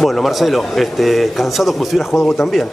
Bueno, Marcelo, este, cansado como si hubieras jugado vos también.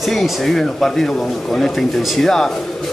Sí, se viven los partidos con, con esta intensidad.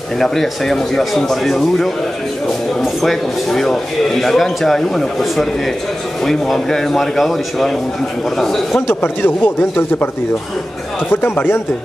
En la previa sabíamos que iba a ser un partido duro, como, como fue, como se vio en la cancha. Y bueno, por suerte pudimos ampliar el marcador y llevarnos un triunfo importante. ¿Cuántos partidos hubo dentro de este partido? ¿Te fue tan variante?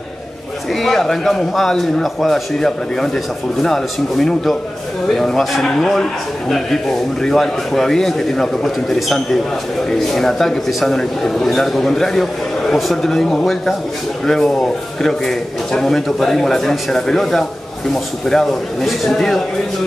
Sí, arrancamos mal en una jugada, yo diría prácticamente desafortunada, a los cinco minutos, pero nos hacen un gol, un equipo, un rival que juega bien, que tiene una propuesta interesante eh, en ataque, pesando en el, arco contrario. Por suerte lo dimos vuelta, luego creo que eh, por momentos perdimos la tenencia de la pelota, fuimos superados en ese sentido,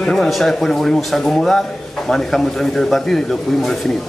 pero bueno, ya después nos volvimos a acomodar, manejamos el trámite del partido y lo pudimos definir.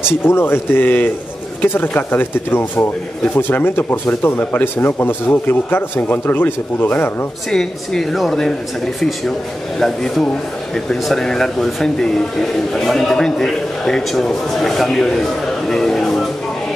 Sí, uno, este, ¿qué se rescata de este triunfo? El funcionamiento, por sobre todo, me parece, ¿no? Cuando se tuvo que buscar, se encontró el gol y se pudo ganar, ¿no? Sí, sí, el orden, el sacrificio, la actitud, el pensar en el arco del frente y, permanentemente. De hecho, el cambio de, de-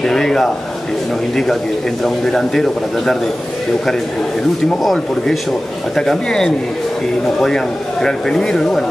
de Vega eh, nos indica que entra un delantero para tratar de, de buscar el, último gol, porque ellos atacan bien y, y nos podían crear peligro. Y bueno,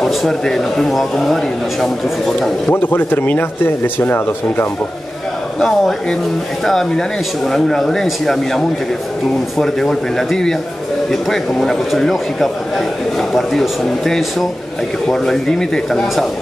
por suerte nos pudimos acomodar y nos llevamos un triunfo importante. ¿Cuántos jugadores terminaste lesionados en campo? No, en- estaba Milanesio con alguna dolencia, Miramonte que tuvo un fuerte golpe en la tibia. Después, como una cuestión lógica, porque los partidos son intensos, hay que jugarlo al límite, están lanzados.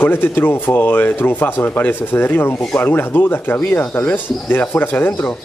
Con este triunfo, eh, triunfazo me parece, ¿se derriban un poco algunas dudas que había, tal vez, de afuera hacia adentro?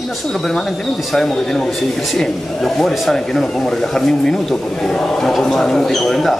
Y nosotros permanentemente sabemos que tenemos que seguir creciendo. Los jugadores saben que no nos podemos relajar ni un minuto porque no podemos dar ningún tipo de ventaja.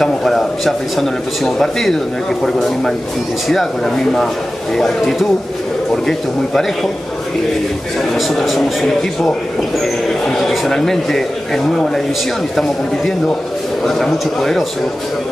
Eh, Estamos para, ya pensando en el próximo partido, donde hay que jugar con la misma intensidad, con la misma eh, actitud, porque esto es muy parejo. Eh, nosotros somos un equipo que institucionalmente es nuevo en la división y estamos compitiendo contra muchos poderosos,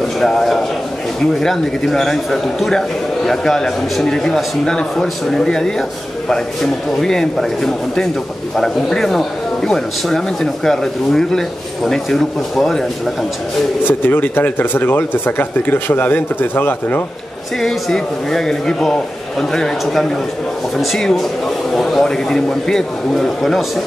contra eh, clubes grandes que tienen una gran infraestructura y acá la comisión directiva hace un gran esfuerzo en el día a día para que estemos todos bien, para que estemos contentos, pa- para cumplirnos y bueno, solamente nos queda retribuirle con este grupo de jugadores dentro de la cancha. Se te vio gritar el tercer gol, te sacaste, creo yo, de adentro, te desahogaste, ¿no? Sí, sí, porque veía que el equipo contrario ha hecho cambios ofensivos, o jugadores que tienen buen pie, porque uno los conoce,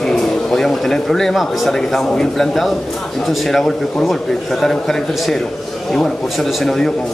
y podíamos tener problemas, a pesar de que estábamos bien plantados, entonces era golpe por golpe, tratar de buscar el tercero, y bueno, por suerte se nos dio con,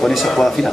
con- esa jugada final.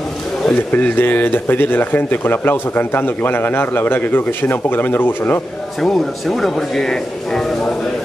El despe- el de despedir de la gente con aplausos cantando que van a ganar, la verdad que creo que llena un poco también de orgullo, ¿no? Seguro, seguro porque eh,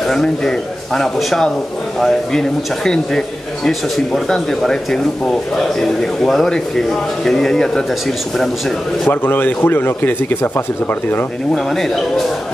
realmente han apoyado, viene mucha gente y eso es importante para este grupo eh, de jugadores que, que día a día trata de seguir superándose. Jugar con 9 de julio no quiere decir que sea fácil ese partido, ¿no? De ninguna manera.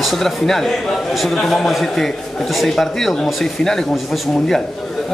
Es otra final. Nosotros tomamos este, estos seis partidos como seis finales, como si fuese un mundial.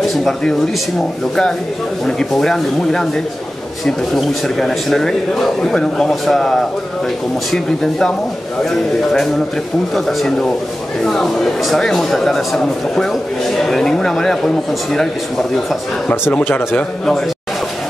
Es un partido durísimo, local, un equipo grande, muy grande. Siempre estuvo muy cerca de Nacional B. Y bueno, vamos a, eh, como siempre intentamos, eh, traernos los tres puntos, haciendo eh, lo que sabemos, tratar de hacer nuestro juego. Pero de ninguna manera podemos considerar que es un partido fácil. Marcelo, muchas gracias. ¿eh? No,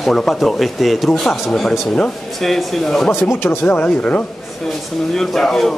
Bueno, Pato, este, triunfazo me parece ¿no? Sí, sí, la verdad. Como hace mucho no se daba la Aguirre, ¿no? Se, se nos dio el partido,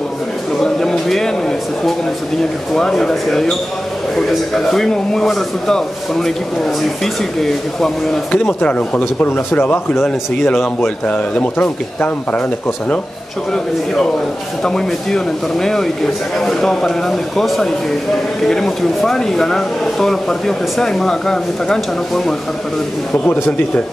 lo planteamos bien, se jugó como se tenía que jugar y gracias a Dios, porque tuvimos muy buen resultado con un equipo difícil que, que juega muy bien ¿Qué demostraron cuando se ponen una sola abajo y lo dan enseguida, lo dan vuelta? Demostraron que están para grandes cosas, ¿no? Yo creo que el equipo está muy metido en el torneo y que estamos para grandes cosas y que, que queremos triunfar y ganar todos los partidos que sea y más acá en esta cancha no podemos dejar perder. ¿Vos ¿Cómo te sentiste?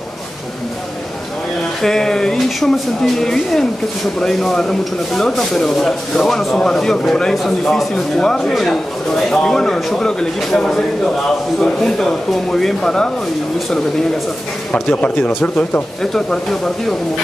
Eh, y yo me sentí bien, qué sé yo, por ahí no agarré mucho la pelota, pero, pero bueno, son partidos que por ahí son difíciles jugarlo y, y bueno, yo creo que el equipo en conjunto estuvo muy bien parado y hizo lo que tenía que hacer. Partido a partido, ¿no es cierto esto? Esto es partido a partido, como,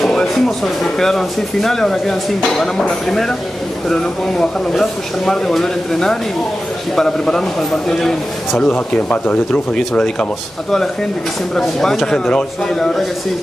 como decimos, quedaron seis finales, ahora quedan cinco. Ganamos la primera, pero no podemos bajar los brazos, ya el martes volver a entrenar y, y para prepararnos para el partido que viene. Saludos aquí en Pato, este triunfo, ¿a quién se lo dedicamos? A toda la gente que siempre acompaña. Mucha gente, ¿no? Sí, la verdad que sí.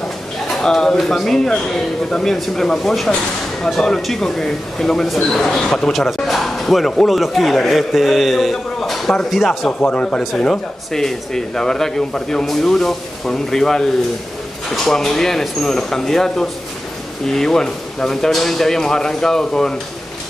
A mi familia que, que también siempre me apoya, a todos los chicos que, que lo merecen. Pato, muchas gracias. Bueno, uno de los killers, este partidazo jugaron, me parece, ¿no? Sí, sí, la verdad que un partido muy duro, con un rival que juega muy bien, es uno de los candidatos. Y bueno, lamentablemente habíamos arrancado con,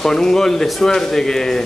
con un gol de suerte que...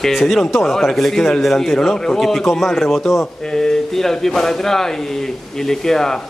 que Se dieron todas para que le quede al delantero, sí, ¿no? Porque picó mal, rebotó. eh, tira el pie para atrás y, y le, queda,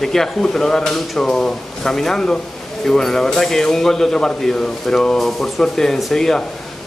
le queda justo, lo agarra Lucho caminando. Y bueno, la verdad que un gol de otro partido, pero por suerte enseguida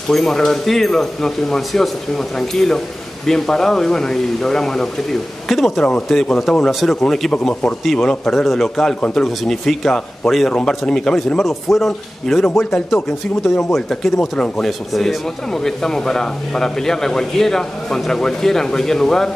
pudimos revertirlo, no estuvimos ansiosos, estuvimos tranquilos. Bien parado y bueno, y logramos el objetivo. ¿Qué demostraron ustedes cuando estaban 1 a 0 con un equipo como Sportivo, ¿no? perder de local, con todo lo que significa por ahí derrumbarse anímicamente? Sin embargo, fueron y lo dieron vuelta al toque, en 5 minutos dieron vuelta. ¿Qué demostraron con eso Sí, ustedes? demostramos que estamos para, para pelearle a cualquiera, contra cualquiera, en cualquier lugar,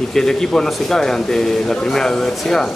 y que el equipo no se cae ante la primera adversidad,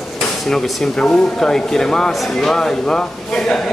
sino que siempre busca y quiere más, y va, y va.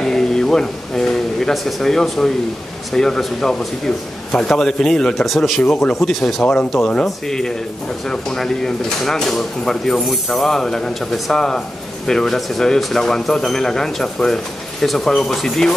Y bueno, eh, gracias a Dios hoy se dio el resultado positivo. Faltaba definirlo, el tercero llegó con los justo y se desahogaron todo, ¿no? Sí, el tercero fue un alivio impresionante porque fue un partido muy trabado, la cancha pesada, pero gracias a Dios se la aguantó también la cancha, fue, eso fue algo positivo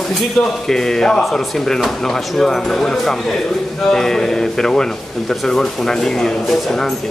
que a nosotros siempre nos, nos ayuda en los buenos campos. Eh, pero bueno, el tercer gol fue un alivio impresionante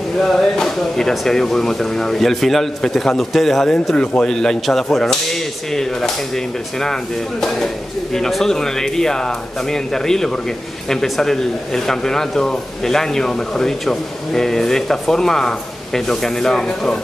y gracias a Dios pudimos terminar bien. Y al final festejando ustedes adentro y los- la hinchada afuera, ¿no? Sí, sí, la gente es impresionante. Eh, y nosotros una alegría también terrible porque empezar el, el campeonato, el año, mejor dicho, eh, de esta forma es lo que anhelábamos todos.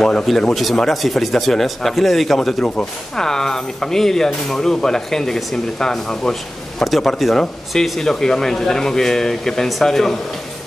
Bueno, Killer, muchísimas gracias y felicitaciones. ¿A quién le dedicamos este triunfo? A mi familia, al mismo grupo, a la gente que siempre está, nos apoya. Partido a partido, ¿no? Sí, sí, lógicamente, tenemos que, que pensar en,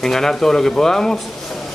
en ganar todo lo que podamos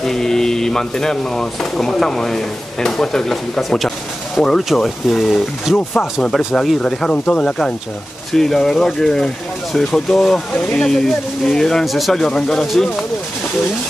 y mantenernos como estamos en, en el puesto de clasificación. Muchas Bueno, Lucho, este, triunfazo me parece de Aguirre, dejaron todo en la cancha. Sí, la verdad que se dejó todo y, y era necesario arrancar así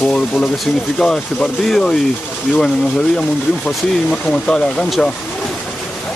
por, por lo que significaba este partido y, y bueno, nos debíamos un triunfo así, y más como estaba la cancha,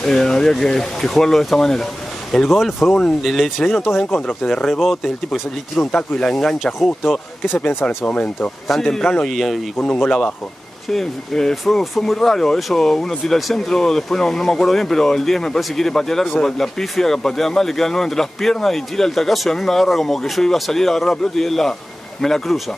eh, había que, que jugarlo de esta manera. El gol fue un. le- se le dieron todos en contra a ustedes, rebotes, el tipo que se le tira un taco y la engancha justo. ¿Qué se pensaba en ese momento? Tan Sí. temprano y, y con un gol abajo. Sí, eh, fue, fue muy raro, eso uno tira el centro, después no, no me acuerdo bien, pero el 10 me parece que quiere patear el arco, la pifia, que patea mal, le queda el 9 entre las piernas y tira el tacazo y a mí me agarra como que yo iba a salir a agarrar la pelota y él la, me la cruza.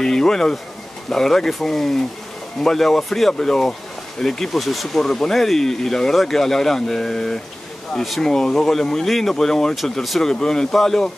Y bueno, la verdad que fue un, un balde de agua fría, pero el equipo se supo reponer y, y la verdad que a la grande. Hicimos dos goles muy lindos, podríamos haber hecho el tercero que pegó en el palo.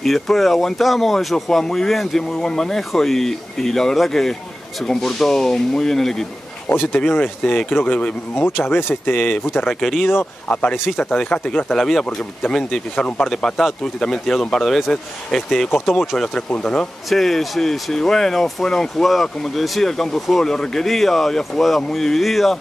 Y después aguantamos, ellos juegan muy bien, tienen muy buen manejo y, y la verdad que se comportó muy bien el equipo. Hoy se te vieron, este, creo que muchas veces este, fuiste requerido, apareciste, hasta dejaste, creo, hasta la vida, porque también te fijaron un par de patadas, tuviste también tirado un par de veces. Este, costó mucho los tres puntos, ¿no? Sí, sí, sí. Bueno, fueron jugadas, como te decía, el campo de juego lo requería, había jugadas muy divididas.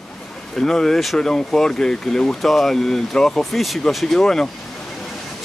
El 9 de ellos era un jugador que, que le gustaba el, trabajo físico, así que bueno,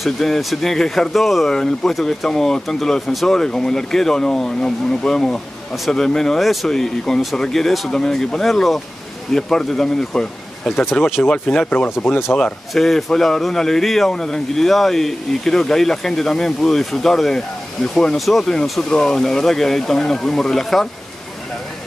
se, te- se tiene que dejar todo. En el puesto que estamos, tanto los defensores como el arquero, no, no- no podemos hacer de menos de eso y, y cuando se requiere eso también hay que ponerlo y es parte también del juego. El tercer gol llegó al final, pero bueno, se pudo desahogar. Sí, fue la verdad una alegría, una tranquilidad y, y creo que ahí la gente también pudo disfrutar de- del juego de nosotros y nosotros la verdad que ahí también nos pudimos relajar.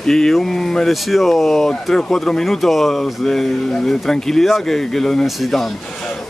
Y un merecido 3 o 4 minutos de, de tranquilidad que, que lo necesitábamos.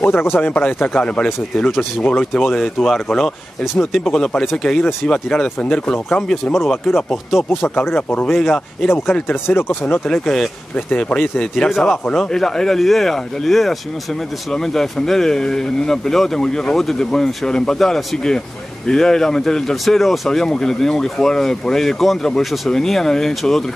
Otra cosa bien para destacar, me parece, este, Lucho, si vos lo viste vos desde tu arco, ¿no? El segundo tiempo cuando parecía que Aguirre se iba a tirar a defender con los cambios, sin embargo Vaquero apostó, puso a Cabrera por Vega, era buscar el tercero, cosa de no tener que este, por ahí este, tirarse Era- abajo, ¿no? Era, era la idea, era la idea. Si uno se mete solamente a defender eh, en una pelota, en cualquier rebote te pueden llegar a empatar. Así que la idea era meter el tercero. Sabíamos que le teníamos que jugar eh, por ahí de contra, porque ellos se venían, habían hecho dos o tres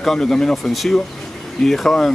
cambios también ofensivos y dejaban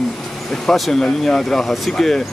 espacio en la línea de atrás. Así que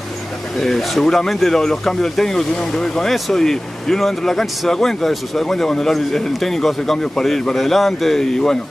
eh, seguramente lo- los cambios del técnico tuvieron que ver con eso y, y uno dentro de la cancha se da cuenta de eso, se da cuenta cuando el, el técnico hace cambios para ir para adelante y bueno.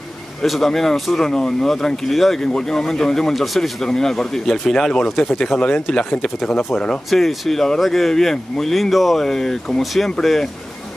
Eso también a nosotros nos, nos da tranquilidad de que en cualquier momento metemos el tercero y se termina el partido. Y al final, bueno, ustedes festejando adentro y la gente festejando afuera, ¿no? Sí, sí, la verdad que bien, muy lindo, eh, como siempre,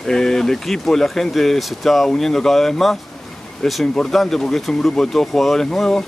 eh, el equipo, la gente se está uniendo cada vez más, eso es importante porque este es un grupo de todos jugadores nuevos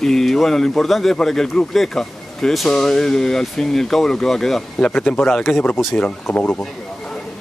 y bueno, lo importante es para que el club crezca, que eso es eh, al fin y al cabo lo que va a quedar. La pretemporada, ¿qué se propusieron como grupo?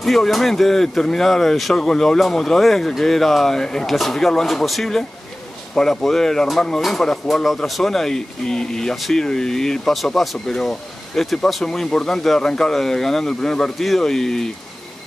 Y obviamente terminar, eh, ya lo hablamos otra vez, que era eh, clasificar lo antes posible para poder armarnos bien para jugar la otra zona y, y- y así ir paso a paso. Pero este paso es muy importante de arrancar ganando el primer partido y,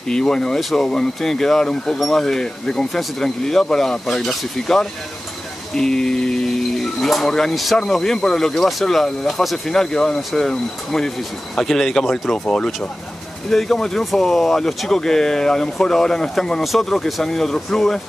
y bueno, eso bueno, nos tiene que dar un poco más de, de confianza y tranquilidad para, para clasificar y digamos, organizarnos bien para lo que va a ser la, la fase final que van a ser muy difíciles. ¿A quién le dedicamos el triunfo, Lucho? Y le dedicamos el triunfo a los chicos que a lo mejor ahora no están con nosotros, que se han ido a otros clubes,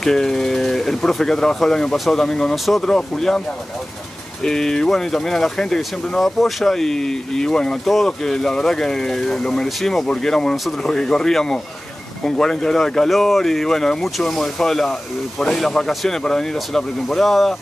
que el profe que ha trabajado el año pasado también con nosotros, Julián. Y bueno, y también a la gente que siempre nos apoya y, y bueno, a todos que la verdad que lo merecimos porque éramos nosotros los que corríamos con 40 grados de calor y bueno, mucho hemos dejado por ahí las vacaciones para venir a hacer la pretemporada.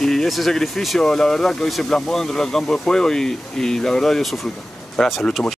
Y ese sacrificio, la verdad, que hoy se plasmó dentro del campo de juego y, y la verdad dio su fruto. Gracias, Lucho.